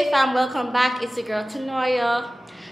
Hey fam, welcome back. It's your girl Tonaya.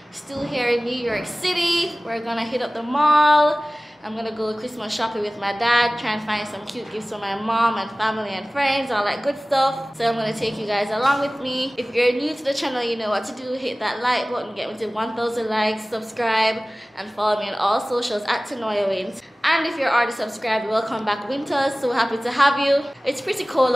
Still here in New York City. We're gonna hit up the mall. I'm gonna go Christmas shopping with my dad, try and find some cute gifts for my mom and family and friends, all that good stuff. So I'm gonna take you guys along with me. If you're new to the channel, you know what to do. Hit that like button, get me to 1,000 likes, subscribe, and follow me on all socials at Tonaya Wint. And if you're already subscribed, welcome back winters. So happy to have you. It's pretty cold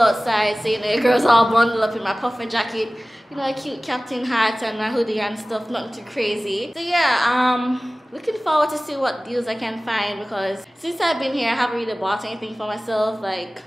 outside, so you know, girls all bundled up in my puffer jacket you know, a cute captain hat and a hoodie and stuff, not too crazy. So yeah, um, looking forward to see what deals I can find because since I've been here, I haven't really bought anything for myself. Like,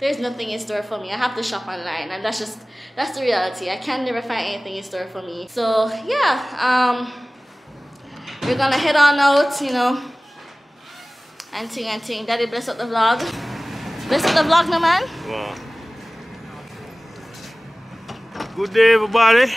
there's nothing in store for me. I have to shop online and that's just, that's the reality. I can never find anything in store for me. So yeah, um, we're gonna head on out, you know, and ting and ting. Daddy bless up the vlog. Bless up the vlog, no man? Wow. Good day, everybody.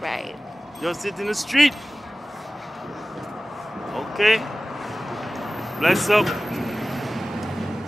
Right. Just sit in the street. Okay. Bless up.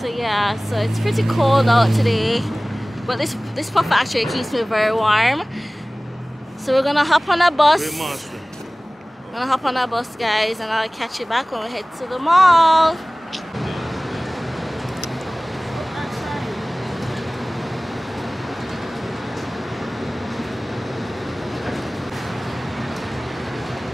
So yeah, so it's pretty cold out today, but this this puffer actually keeps me very warm. So we're gonna hop on a bus. We're gonna hop on a bus, guys, and I'll catch you back when we head to the mall.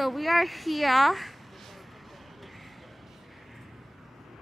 So we are here.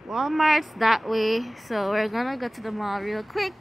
Walmart's that way. So we're gonna go to the mall real quick.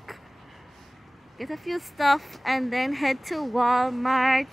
Get a few stuff and then head to Walmart.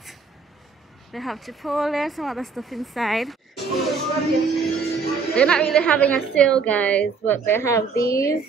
They have Chipotle and some other stuff inside. They're not really having a sale guys, but they have these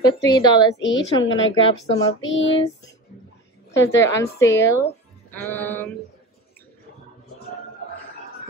for $3 each. I'm gonna grab some of these because they're on sale. Um,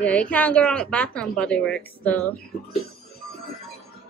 yeah, you can't go wrong with Bath and Body Works though.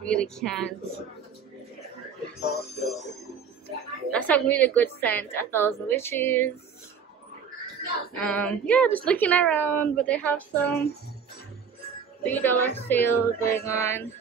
Really can't. That's a really good scent. A thousand wishes. Um, yeah, just looking around, but they have some three dollar sale going on.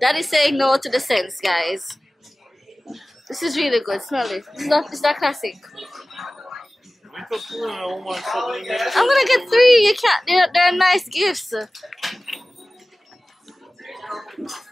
Daddy's saying no to the scents, guys. This is really good. Smell it. Is not, It's not classic. I'm gonna get three. You can't. They're, they're nice gifts.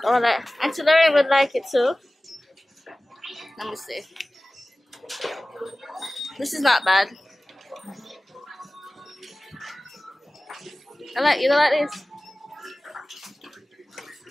Oh, like Auntie would like it too. Let me see. This is not bad. I like you. Don't like this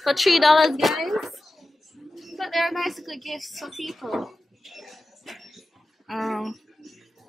for three dollars, guys. But they're nice, good gifts for people. Um.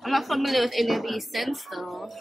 I'm not familiar with any of these scents though.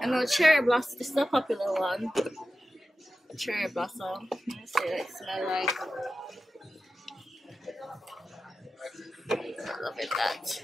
I know cherry blossom is the popular one. Cherry blossom. Let me see what it smells like. I love it that.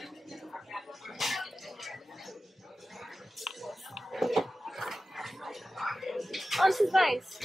Oh, this is nice.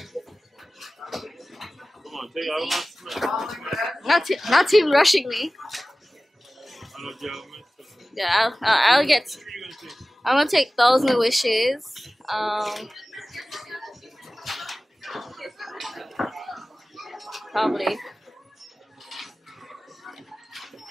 Not, not him rushing me. I. Yeah, I'll, I'll, I'll get. I'm gonna take thousand wishes. Um, probably.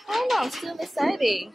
I don't know. I'm still deciding.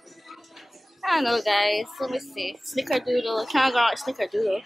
I don't know, guys. Let me see. Snickerdoodle. Can't go out Snickerdoodle.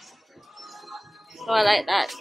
Oh, I like that.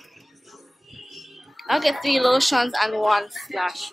I'll get three lotions and one splash.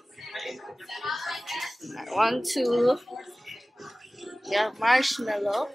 Alright, One, two. Yeah, marshmallow.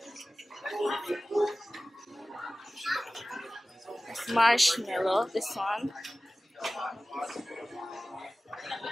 It's marshmallow, this one.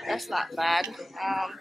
That's not bad. Um,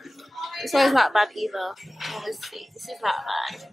this one is not bad either. Let me see. This is not bad.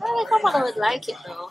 I think I would like it though.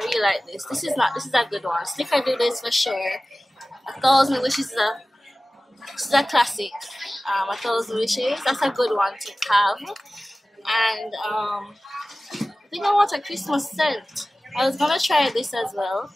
I really like this. This is not. This is a good one. Sticker do this for sure. A thousand wishes is a. This is a classic. Um, a thousand wishes. That's a good one to have. And um, I think I want a Christmas scent. I was gonna try this as well.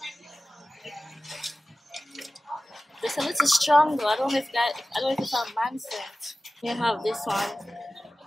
It's a little strong though. I don't know if that. I don't know if it's a man scent. We have this one,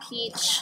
peach.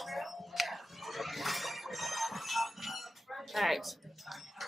Alright.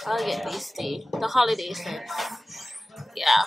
I'll get these. The holiday sets. Yeah.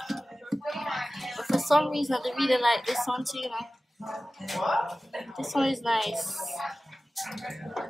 But for some reason I really like this one too, you know. This one is nice.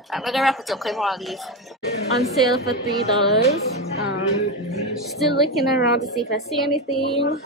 I'm gonna wrap it up because I want leave. On sale for three dollars. Um, still looking around to see if I see anything.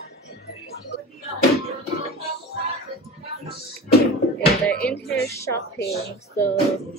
Yeah, they're in here shopping, so.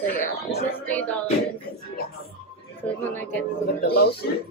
So yeah, this is three dollars. So we're gonna get the lotion.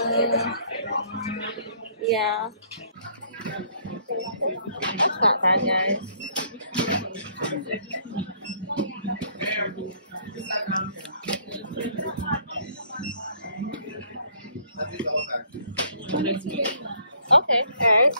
Um, yeah. That's not bad, guys. Okay, alright.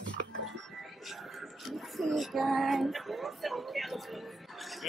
See you guys.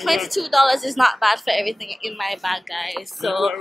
Twenty-two dollars is not bad for everything in my bag, guys. So,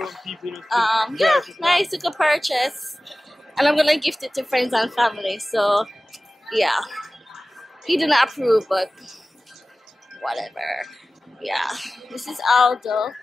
um, yeah, nice. Took a purchase, and I'm gonna gift it to friends and family. So, yeah, he didn't approve, but whatever. Yeah, this is Aldo.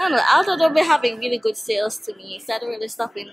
I don't know, Aldo don't be having really good sales to me, so I don't really stop in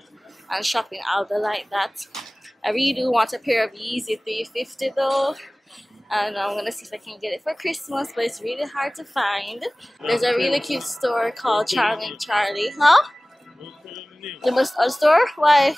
and shopping Aldo like that. I really do want a pair of Yeezy 350 though. And I'm gonna see if I can get it for Christmas, but it's really hard to find. There's a really cute store called Charming Charlie. Huh? The most a store? Why?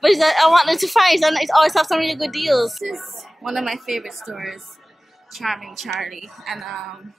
But that, I wanted to find and it always have some really good deals. This is one of my favorite stores, Charming Charlie. And um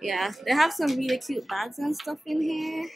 yeah, they have some really cute bags and stuff in here.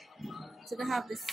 So they have this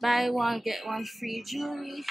buy one get one free jewelry.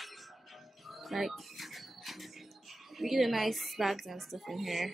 Like really nice bags and stuff in here.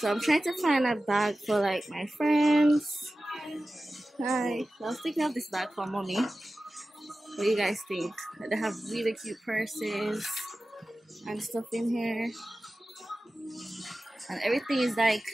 So I'm trying to find a bag for like my friends. Hi. I was thinking of this bag for mommy. What do you guys think? They have really cute purses and stuff in here. And everything is like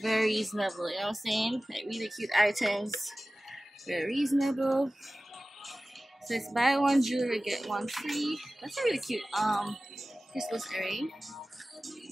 very reasonable, you know what I'm saying? Like really cute items. Very reasonable. So it's buy one jewelry, get one free. That's a really cute um Christmas earring.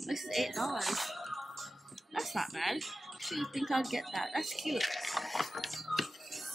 This is eight dollars. That's not bad. Actually you think I'll get that. That's cute.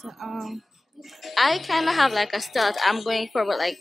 So um I kinda have like a start I'm going for but like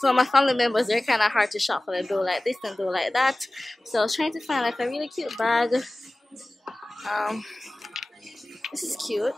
so my family members they're kinda hard to shop for they do like this and do like that. So I was trying to find like a really cute bag. Um this is cute.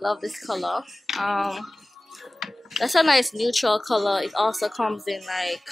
Love this color. Um that's a nice neutral color. It also comes in like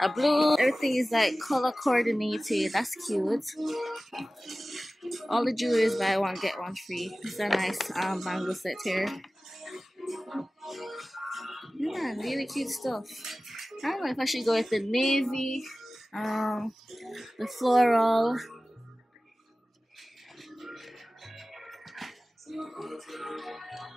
a blue. Everything is like color coordinated. That's cute. All the jewelry is buy one get one free. It's a nice um, bangle set here. Yeah, really cute stuff. I don't know if I should go with the navy, um, the floral.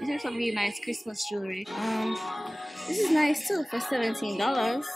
These are some really nice Christmas jewelry. Um, this is nice too for seventeen dollars.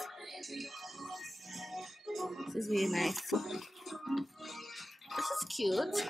This is really nice. This is cute.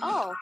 Oh,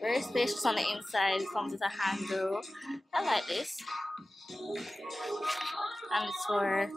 very spacious on the inside. Comes with a handle. I like this. And it's for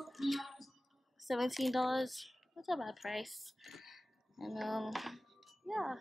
seventeen dollars. What's a bad price? And um, yeah.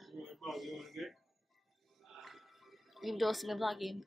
Though I'm vlogging.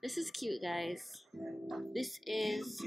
This is cute, guys. This is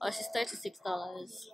oh, she's thirty six dollars.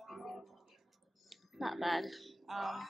Not bad. Um,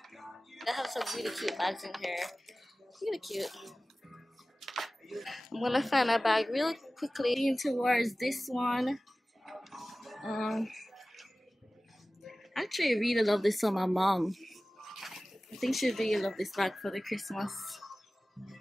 they have some really cute bags in here. Really cute. I'm gonna find a bag real quickly towards this one. Um, actually, really love this for my mom. I think she'd really love this bag for the Christmas.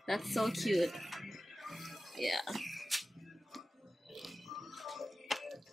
That's so cute. Yeah. I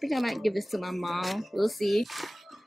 think I might give this to my mom. We'll see.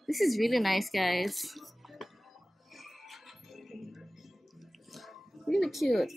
This is really nice, guys. Really cute.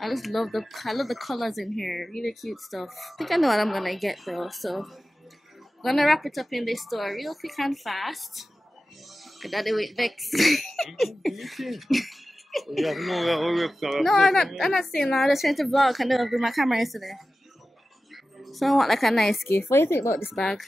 I just love the I love the colors in here. Really cute stuff. I think I know what I'm gonna get though, so I'm gonna wrap it up in this store real quick and fast. Daddy with Vex. No way hurry up, so no, I'm not. I'm not saying that. I'm just trying to vlog. I never bring my camera yesterday. So I want like a nice gift. What do you think about this bag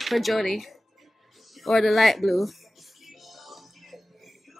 for Jody? Or the light blue?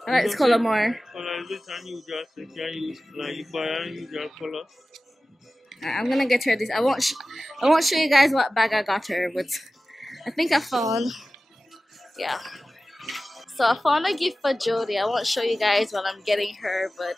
I like this color more. Color is it unusual, so you can use, like, you buy an unusual color. I'm gonna get her this. I won't. Sh- I won't show you guys what bag I got her, but I think I found. Yeah. So I found a gift for Jody. I won't show you guys what I'm getting her, but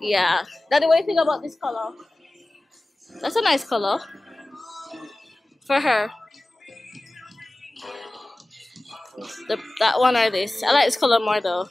yeah. Daddy, what do you think about this color? That's a nice color for her. The that one or this? I like this color more though.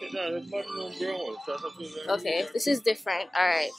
Take that, it's not no brown, so that's something like- Okay, this is different. All right,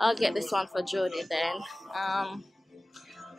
I'll get this one for Jody then. Um,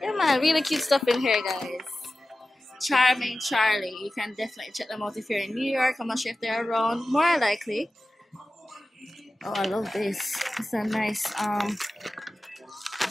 yeah, man, really cute stuff in here, guys. Charming Charlie. You can definitely check them out if you're in New York. I'm not sure if they're around. More likely. Oh, I love this. It's a nice um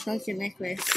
chunky necklace.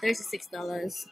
Thirty-six dollars.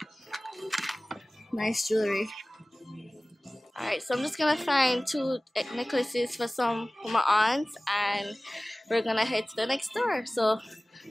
Nice jewelry. Alright, so I'm just gonna find two eh, necklaces for some for my aunts and we're gonna head to the next store. So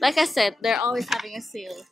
like I said, they're always having a sale.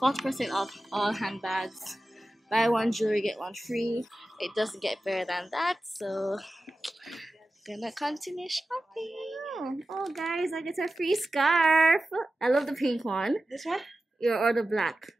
40% off all handbags. Buy one jewelry, get one free. It doesn't get better than that, so gonna continue shopping. Oh guys, I get a free scarf. I love the pink one. This one? Yeah, or the black.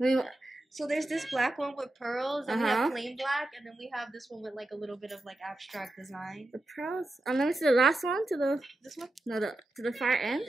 So there's this black one with pearls, and we Uh-huh. have plain black, and then we have this one with like a little bit of like abstract design. The pearls. And let me see the last one to the This one? No, the to the far end.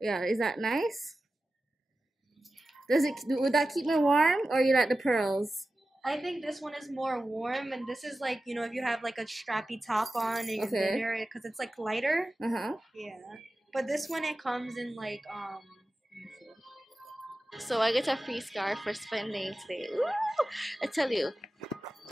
Yeah, is that nice? Does it would that keep me warm, or you like the pearls? I think this one is more warm, and this is like you know if you have like a strappy top on and you're Okay. dinner because it's like lighter. Uh huh. Yeah, but this one it comes in like um. So I get a free scarf for spending today. Ooh, I tell you,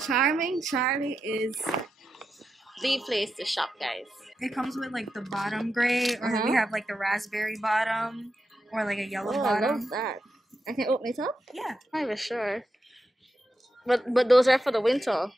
charming Charlie is the place to shop, guys. It comes with like the bottom gray, or Uh-huh. we have like the raspberry bottom, or like a yellow Oh, I love bottom. that. I can open it up. Yeah. I'm Not even sure. But but those are for the winter.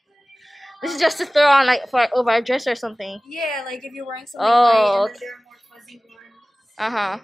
This is just to throw on like for over a dress or something. Yeah, like if you're wearing something Oh, white, and then there are more fuzzy ones. Uh huh.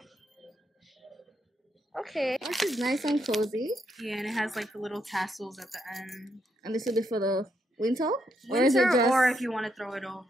Okay. This is nice and cozy. Yeah, and it has like the little tassels at the end. And this will be for the winter? Or is it Winter, just... or if you want to throw it over.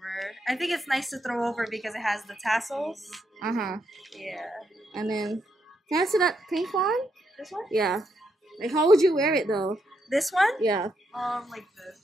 I think it's nice to throw over because it has the tassels. Uh-huh. Yeah. And then, can I see that pink one? This one? Yeah. Like, how would you wear it, though? This one? Yeah. Um, like this.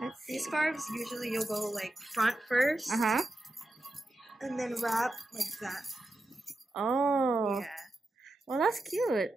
Let's see. These scarves usually you'll go like front 1st Uh-huh. And then wrap like that. Oh. Yeah. Well, that's cute.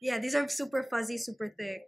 Yeah, these are super fuzzy, super thick.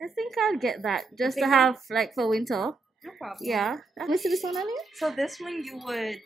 I think I'll get that. Just to have, like, for winter. No problem. Yeah. See this one on it. So this one you would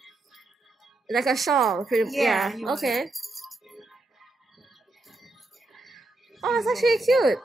Like a shawl. Pretty, Yeah, yeah. would. Okay. Oh, that's actually cute.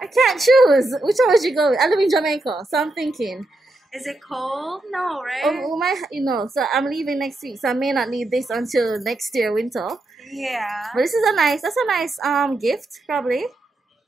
I can't choose. Which one would you go with? I live in Jamaica, so I'm thinking. Is it cold? No, right? Oh, might, you know, so I'm leaving next week, so I may not need this until next year winter. yeah. But this is a nice, that's a nice um gift, probably.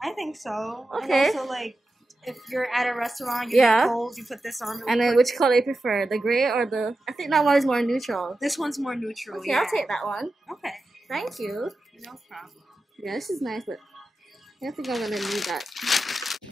I think so. Okay. And also like if you're at a restaurant, you Yeah. cold, you put this on. And then which color you prefer, the gray or the? I think that one is more neutral. This one's more neutral. Okay, yeah. I'll take that one. Okay. Thank you. No problem. Yeah, this is nice, but I think I'm gonna need that.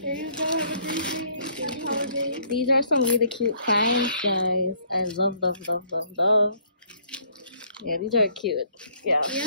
There you go. Have a great day. Happy holidays. These are some really cute finds, guys. I love, love, love, love, love. Yeah, these are cute. Yeah. Yeah.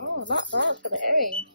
Oh, not bad for the earring.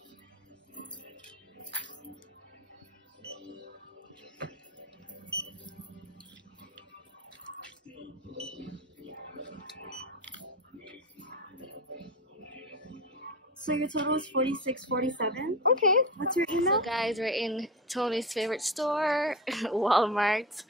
So your total is forty six, forty seven. Okay. What's your email? So email? guys, we're in Tony's favorite store, Walmart.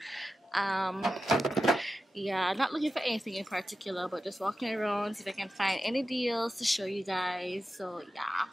Um, yeah, not looking for anything in particular, but just walking around, see if I can find any deals to show you guys. So yeah,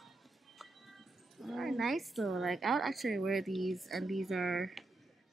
very nice though. Like I would actually wear these, and these are,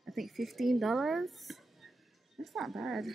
I think, fifteen dollars. That's not bad.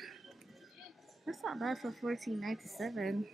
That's not bad for fourteen ninety seven.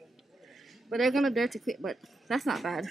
But they're gonna dare to quit, but that's not bad.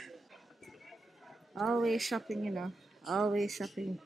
Always shopping, you know. Always shopping.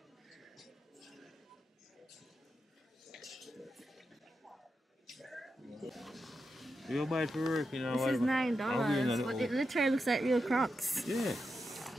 You buy it for work, you know. This is nine I'll be in dollars, but it literally looks like real Crocs. Yeah.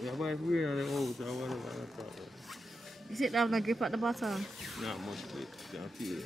You buy it for real on the old or whatever. I thought that. You see it have a grip at the bottom. Not much of it. Can't feel it.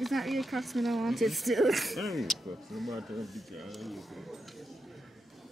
It's not real Crocs, man. I wanted still. Hey, fuck, no matter what you can, I use it.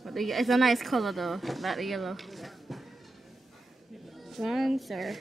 but the, it's a nice color though, like the yellow. One, sir.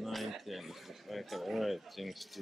Nine ten. I got the right things to.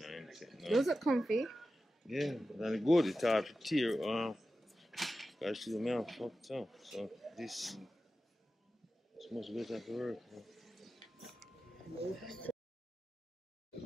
Nine ten. Those are comfy. Yeah, but then it good. It's hard to tear. Uh, I should have now fucked up. So this is much better work.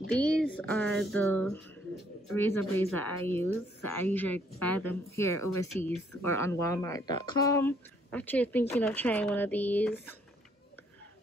These are the razor blades that I use. I usually buy them here overseas or on Walmart.com. Actually thinking of trying one of these.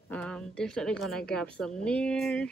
Um, definitely gonna grab some there.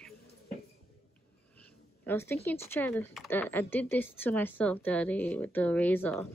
I was thinking to try. Uh, I did this to myself the other day with the razor.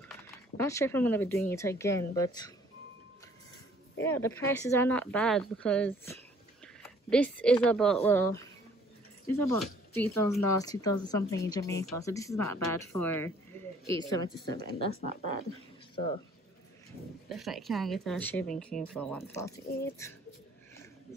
Not sure if I'm gonna be doing it again, but yeah, the prices are not bad because this is about well it's about three thousand dollars, two thousand something in Jamaica. So this is not bad for eight seventy seven. That's not bad. So definitely can get a shaving cream for one forty eight.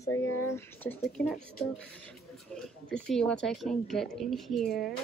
So yeah, just looking at stuff to see what I can get in here.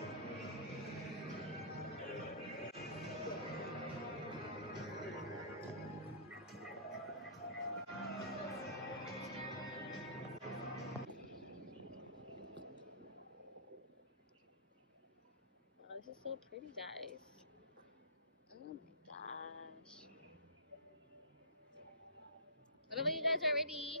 Guys are ready.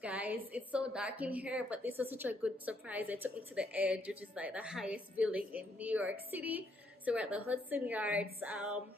Guys, it's so dark in here, but this was such a good surprise. It took me to the edge, which is like the highest building in New York City. So we're at the Hudson Yards. Um,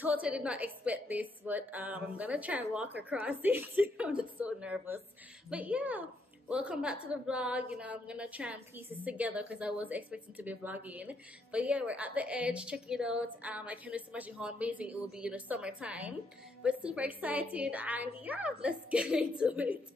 totally did not expect this, but um, I'm gonna try and walk across it. I'm just so nervous. But yeah, welcome back to the vlog. You know, I'm gonna try and piece this together because I was expecting to be vlogging. But yeah, we're at the edge. Check it out. Um, I can just imagine how amazing it will be in the summertime. But super excited, and yeah, let's get into it.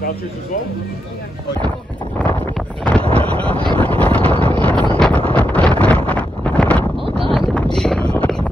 Vouchers as well? Oh God.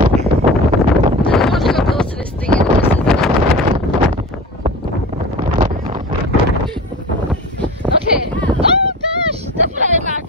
I don't want to go close to this thing. and this is- Okay. Oh gosh, definitely not.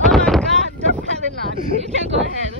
oh my God, definitely not. You can go ahead.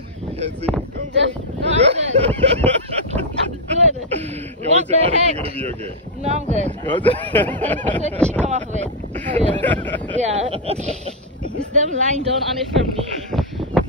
Def- no, I'm good. I'm good. What the heck? gonna be okay. No, I'm good. I think she come off of it. For real. Yeah. It's them lying down on it for me.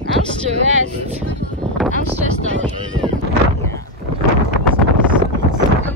I'm stressed. I'm stressed out. Yeah. I'm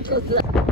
nervous.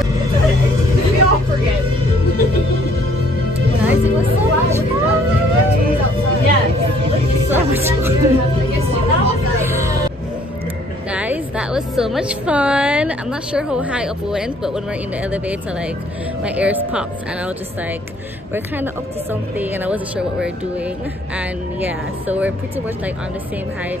guys that was so much fun. I'm not sure how high up we went but when we're in the elevator like my ears popped and i was just like we're kind of up to something and i wasn't sure what we are doing. And yeah so we're pretty much like on the same height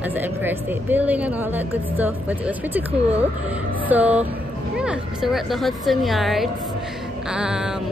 as the empire state building and all that good stuff but it was pretty cool. So yeah so we're at the hudson yards. Um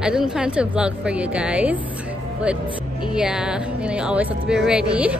i didn't plan to vlog for you guys but yeah, you know, you always have to be ready.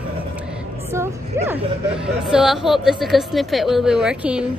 So yeah. So i hope this little snippet will be working.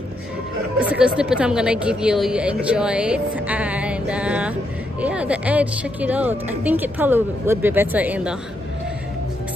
This little snippet i'm gonna give you you enjoy it. And uh, yeah the edge check it out. I think it probably would be better in the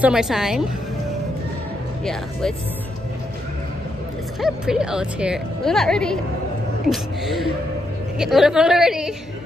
summertime. Yeah but it's it's quite pretty out here. We're not ready. What if i'm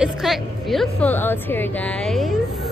it's quite beautiful out here guys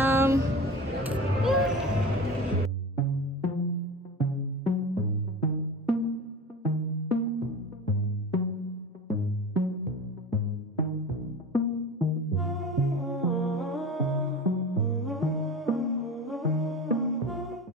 um